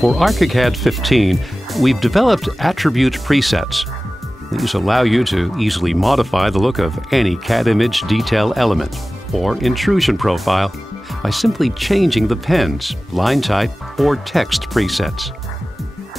For ArchiCAD 15, we've developed attribute presets. These allow you to easily modify the look of any Cadimage detail element or intrusion profile by simply changing the pen's, line type, or text presets.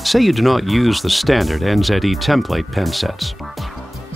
Say you do not use the standard NZE template pen sets.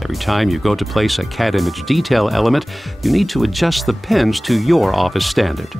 Every time you go to place a Cadimage detail element, you need to adjust the pens to your office standard.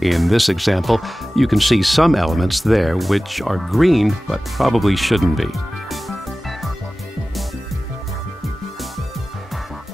In this example, you can see some elements there which are green but probably shouldn't be.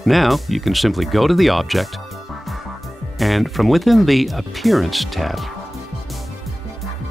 Now you can simply go to the object and from within the Appearance tab,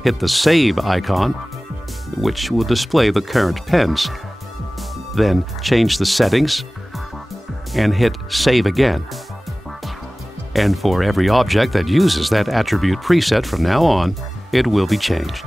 hit the Save icon, which will display the current pens. Then change the settings and hit Save again. And for every object that uses that attribute preset from now on, it will be changed.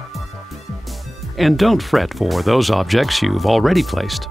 And don't fret for those objects you've already placed.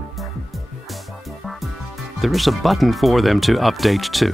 There is a button for them to update too.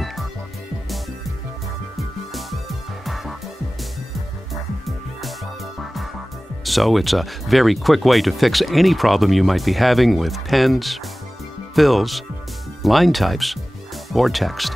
So it's a very quick way to fix any problem you might be having with pens, fills, line types, or text.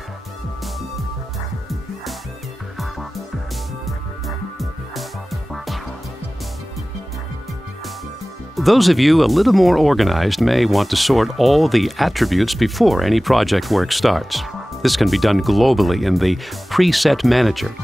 Those of you a little more organized may want to sort all the attributes before any project work starts. This can be done globally in the Preset Manager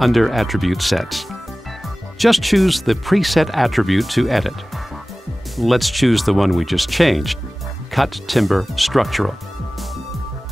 under Attribute Sets. Just choose the preset attribute to edit. Let's choose the one we just changed, Cut Timber Structural.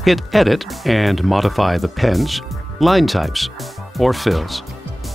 Hit Edit and modify the pens, line types, or fills.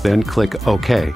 Then click OK.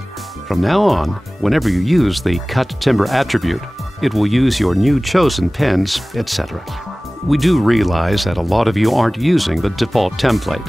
From now on, whenever you use the cut timber attribute, it will use your new chosen pens, etc. We do realize that a lot of you aren't using the default template.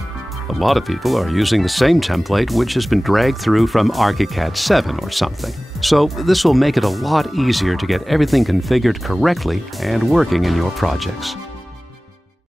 A lot of people are using the same template which has been dragged through from ArchiCAD 7 or something. So this will make it a lot easier to get everything configured correctly and working in your projects.